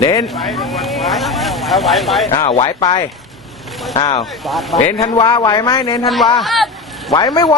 เน้นถ้าไหวไปอ้าวไหวไปอ้าวเน้นธันวาไหวไหมเน้นธันวาไหวไม่ไหว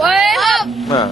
ไว้ครับเออ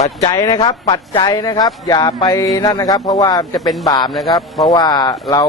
ปัจจัยนะครับ ปัจจัยนะครับ อย่าไปนั่นนะครับ เพราะว่าจะเป็นบาปนะครับ เพราะว่าเรา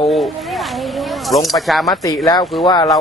ลงประชามติแล้วคือว่าเรา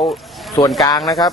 ส่วนกลางนะครับ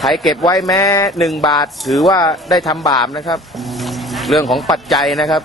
ใครเก็บไว้แม้หนึ่งบาทถือว่าได้ทำบาปนะครับ เรื่องของปัจจัยนะครับ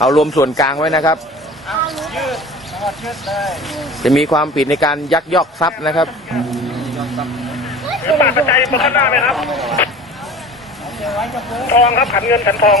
เอารวมส่วนกลางไว้นะครับ จะมีความผิดในการยักยอกทรัพย์นะครับปากปัจจัยบนข้างหน้าไหมครับ ทองครับขันเงินขันทอง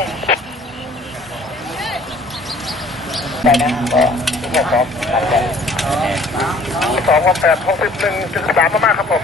สองหกแปดหกสิบหนึ่งจุดสามมากๆครับผม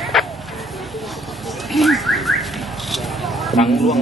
หลังร่วง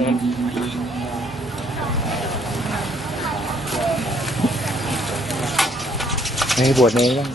นบวชนี้บ้าง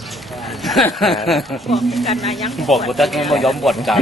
บอกกูจะไม่ยอมบวชเหมือนกัน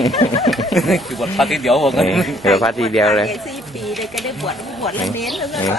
คือบวชพระทีเดียวบอกกันเดี๋ยวพระทีเดียวเลยสี่ปีเลยก็ได้บวชบวชเลยเน้นเลยว่า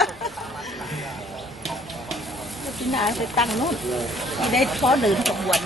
ที่นาไปตั้งนู่นที่ได้พอเดินกับบวช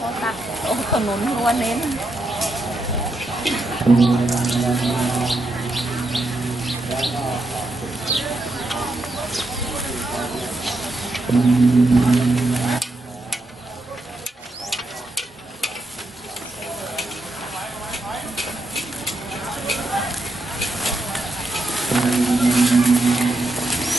พอตั้งโอ้ขนุนหัวเน้น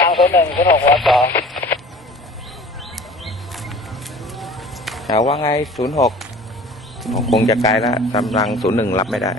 ทางคนหนึ่งคนหกวัดสองถามว่าไงศูนย์หกคงจะไกลแล้วกำลังศูนย์หนึ่งรับไม่ได้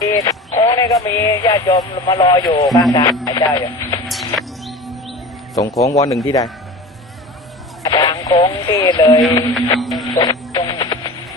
ที่โค้งนี่ก็มีญาติโยมมารออยู่ข้างทางหายใจอยู่ส่งโค้งวอหนึ่งที่ใดทางโค้งที่เลยตรงตรง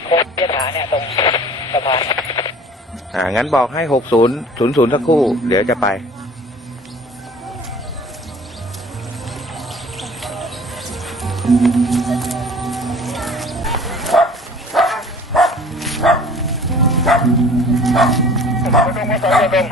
โค้งยถาเนี่ยตรงสะพาน อ่างั้นบอกให้หกศูนย์ศูนย์ศูนย์สักคู่ เดี๋ยวจะไปมาตรงมาสองเดือน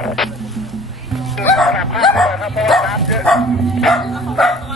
ตรงขนาดภาพเลยครับเพราะว่าน้ำเยอะ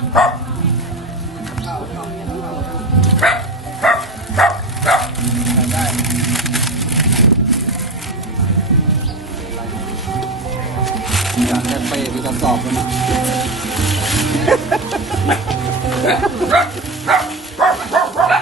ไปทดสอบกันนะ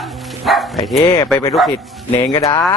ไปเที่ยวไปเป็นลูกศิษย์เนงก็ได้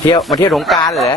เที่ยวมาเที่ยวสงกรารเหรอ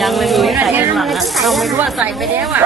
ยังไม่รู้ใส่หลังเราไม่รู้ว่าใส่ไปแล้วอะ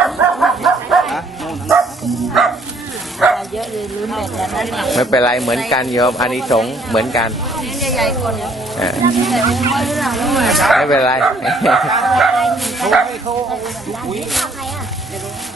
เยอะเลยลุ้นแบบนั้นนะไม่เป็นไรเหมือนกันโยมอานิสงส์เหมือนกัน ใหญ่ๆคนเออ ไม่เป็นไร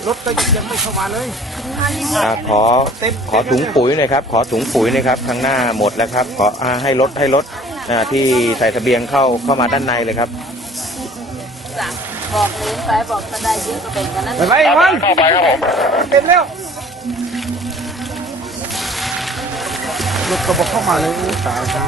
รถก็ยังไม่เข้ามาเลยอ่าขอขอถุงปุ๋ยหน่อยครับ ขอถุงปุ๋ยหน่อยครับทางหน้าหมดแล้วครับ ขออ่าให้รถให้รถอ่าที่ใส่ทะเบียนเข้าเข้ามาด้านในเลยครับบอกเลยไปบอกก็ได้เยอะก็เป็นกันนั้นไปไปมันเข้าไปครับผมเต็มแล้วรถก็บอกเข้ามาเลยโอ้ตายตา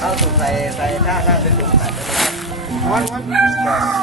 เข้าถุงใส่ใส่ถ้าถ้าเป็นถุงใส่วันวัน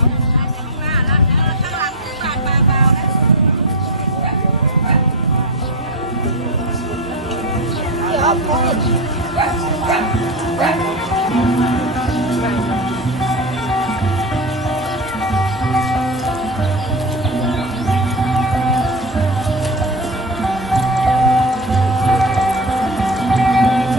ค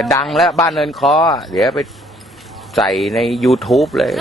จะดังแล้วบ้านเนินคอ เดี๋ยวไปใส่ใน YouTube เลย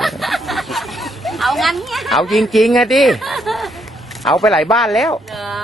เอางั้นเนี่ยเอาจริงๆอะดิ เอาไปหลายบ้านแล้ว เหรอ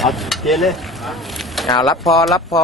เอาเจเลย เอารับพรรับพ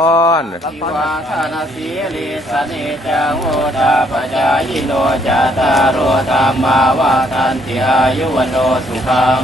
รทิวาธานาสีลิสเนจังโอตาปจายโนจาตารโรธรรมาวาทันติอายุวันโนสุขัง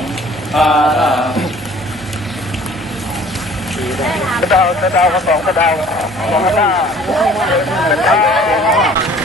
ภารังกระดาวกระดาวกระสองกระดาวสองกระดาวกระดาว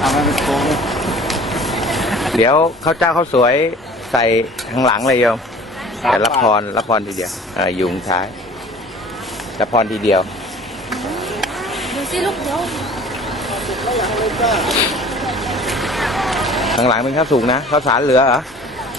ทำให้มันโค้ง เดี๋ยวข้าวเจ้าข้าวสวยใส่ข้างหลังเลยโยมแต่รับพรรับพรทีเดียวเออยุงท้ายรับพรทีเดียวดูสิลูกเดี๋ยวข้างหลังเป็นข้าวสุกนะข้าวสารเหลือเหรอ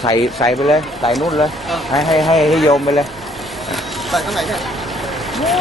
ใส่ใส่ไปเลยใส่นุ่นเลยให้ให้ให้ให้โยมไปเลยใส่ข้างไหนเนี่ย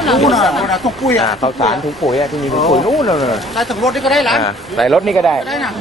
นู่นน่ะนู่นน่ะทุกปุ้ยอ่าอะข้าวสารถุงปุ๋ยอะที่มีถุงปุ๋ยนู่นเลยใส่ถังรถนี่ก็ได้หลานใส่รถนี่ก็ได้ ได้น่ะ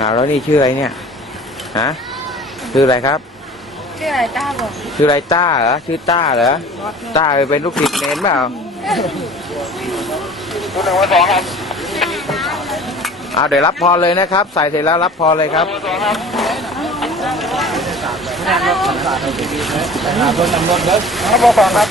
อ้าวแล้วนี่ชื่ออะไรเนี่ยฮะชื่ออะไรครับ ชื่ออะไรต้าบอกชื่ออะไรต้าเหรอชื่อต้าเหรอต้าไปเป็นลูกศิษย์เนนเปล่าตัวหนึ่งวันสองครับเอาเดี๋ยวรับพรเลยนะครับ ใส่เสร็จแล้วรับพรเลยครับ สองครับบนนำรถเด้อครับวันสองครับ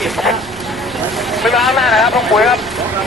ไปล้าหน้านะครับต้องปุ๋ยครับ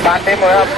บานเต็มเลยครับ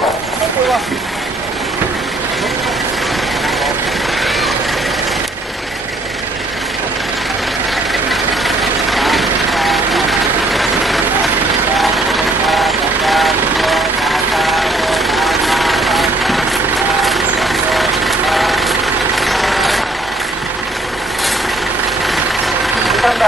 ท่านใด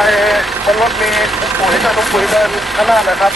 บนรถมีปุ๋ยถ้าต้องปุ๋ยเดินข้างหน้านะครับ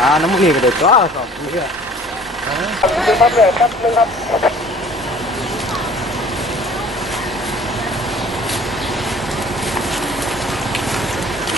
อ่าน้ำมันนี่ก็เด็ดก็สองนี่คือครับเลยครับนึงครับ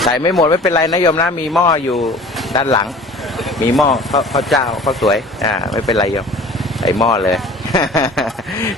ใส่ไม่หมดไม่เป็นไรนะโยมนะมีหม้ออยู่ด้านหลัง มีหม้อข้าวข้าวเจ้าข้าวสวย อ่า ไม่เป็นไรโยมใส่หม้อเลย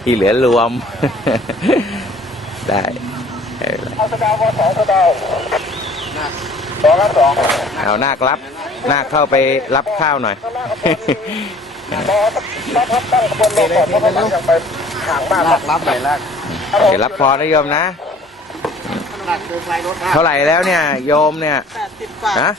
ที่เหลือรวม ได้ไม่ เป็นไรเอาสะดาวสองสะดาวสองครับสองเอานาครับนาคเข้าไปรับข้าวหน่อยรอรับรับตั้งขบวนรอก่อนเพราะว่ามันยังไปห่างมากคลารับกรับไปลากเดี๋ยวรับพรนะโยมนะลากคือไฟรถเท่าไหร่แล้วเนี่ยโยมเนี่ยแปดสิบบาทนะ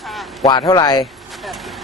กว่าเท่าไหร่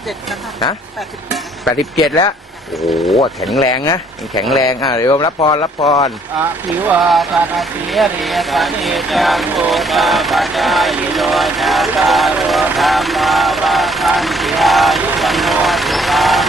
เจ็ดนะครับนะแปดสิบแปดสิบเจ็ดแล้ว โอ้โหแข็งแรงนะแข็งแรงอะเดี๋ยวรับพรรับพรอภิวาทานาสีริสเนจังโอตาปจายโนจาตาโรธรรมาวาทันติอายุวันโนสุขัง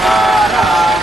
ภารัง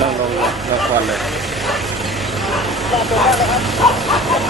นั่งลงละครเลย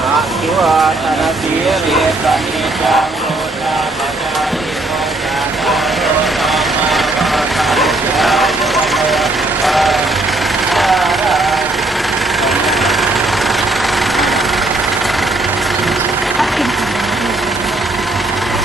อะภิวาทานาสีริสเนจังโอตาปจาย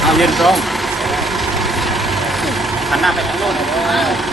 เอาเย็นตรงหันหน้าไปทางโน้น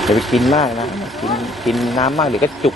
อย่าไปกินมากนะ กินกินน้ำมากเดี๋ยวก็จุก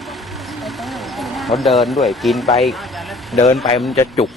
เขาเดินด้วยกินไป เดินไปมันจะจุก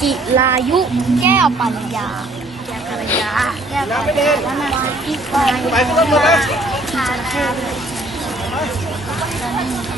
จิรายุแก้วปัญญา แก้วปัญญาแก้วปัญญาแล้วมาที่ไปไปขึ้นรถเลยทานข้าว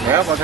แล้วขอแ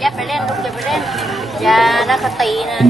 อย่าไปเล่นลูกอย่าไปเล่นอย่านักตีนะ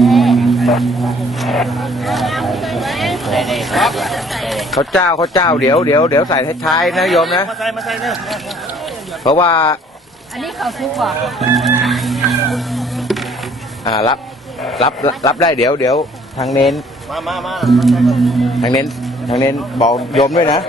เขาเจ้าเขาเจ้าเดี๋ยวเดี๋ยวเดี๋ยวใส่ท้ายๆนะโยมนะ มาใส่มาใส่เนี่ยเพราะว่า อันนี้เขาซุกบอกอ่ารับรับรับได้เดี๋ยวเดี๋ยวทางเน้นมามามาทางเน้นทางเน้นบอกโยมด้วยนะ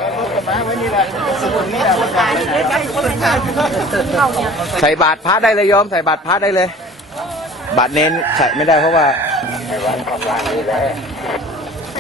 มาไว้นี่แหละสุดนี่แหละใส่บาตรพระได้เลยโยมใส่บาตรพระได้เลย บาตรเน้นใส่ไม่ได้เพราะว่า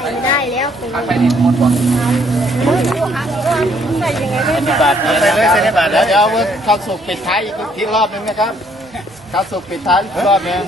ใส่ได้แล้วคุณบาทใส่เลยใส่ในบาทแล้วเดี๋ยวเอาข้าวสุกปิดท้ายอีกทีรอบนึงนะครับข้าวสุกปิดท้ายอีกรอบนึง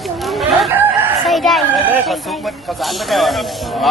ใส่ได้เลยเอ้ยข้าวสุกมันข้าวสารไม่ได้หรออ๋อ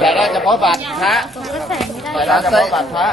ใส่ได้เฉพาะบาทพระก็ใส่ไม่ได้ใส่ได้เฉพาะบาทพระ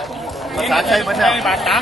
ภาษาใช้เหมือนเดิมบาทตัง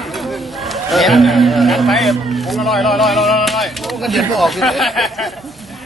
เห็นกันไปพุงอร่อยอร่อยอร่อยอร่อยอร่อยเงินเดือนไม่ออกเลย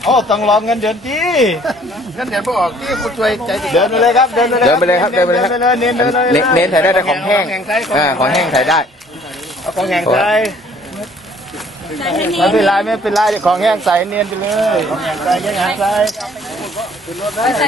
โอ้ต้องรอเงินเดือนที่เงินเดือนไม่ออกที่คุณช่วยใจเดินไปเลยครับเดินไปเลยเดินไปเลยครับเดินไปเลยครับเดินไปเลยเน้นเดินเลยเน้นเน้นใส่ได้แต่ของแห้งอ่าของแห้งใส่ได้เอาของแห้งใส่ไม่เป็นไรไม่เป็นไรเดี๋ยวของแห้งใส่เนียนไปเลยของแห้งใส่ยังไงใส่ขึ้นรถได้ใส่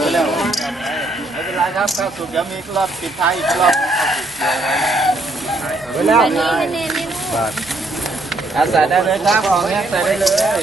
ไปแล้วไม่เป็นไรครับข้าวสุกเดี๋ยวมีรอบปิดท้ายอีกรอบไปแล้วอาใส่ได้เลยครับของแห้งใส่ได้เลย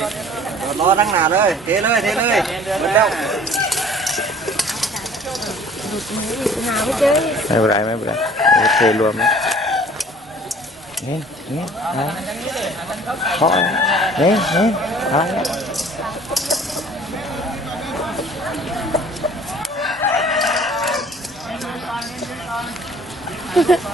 รอตั้งนานเลย เทเลยเทเลยหมดแล้ว nào hết chứ ไม่เป็นไรไม่เป็นไรโอเครวมนะเน้นเน้นเอาเคาะนะเน้นเน้นเอาละ